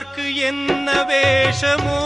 யார்க்கு என்ன வேஷமோ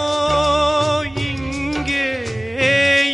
இங்கே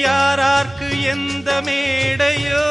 யாரார்க்கு எந்த மேடையோ?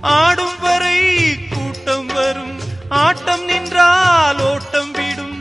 ஆடும் வரை கூட்டம் வரும் ஆட்டம் நின்றால் ஓட்டம் விடும்.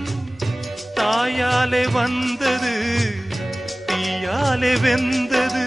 தாயாலே வந்தது தீயாலே வெந்தது.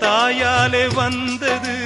தாயாலே வந்தது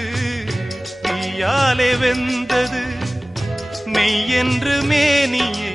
தீயாலே வெந்தது. மெய் என்று மேனியை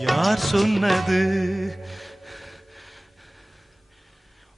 யார் சொன்னது?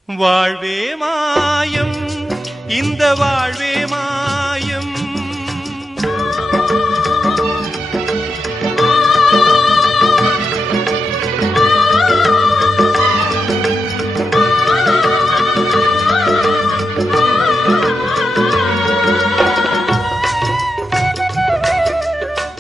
வாழ்வே மாயம் இந்த வாழ்வே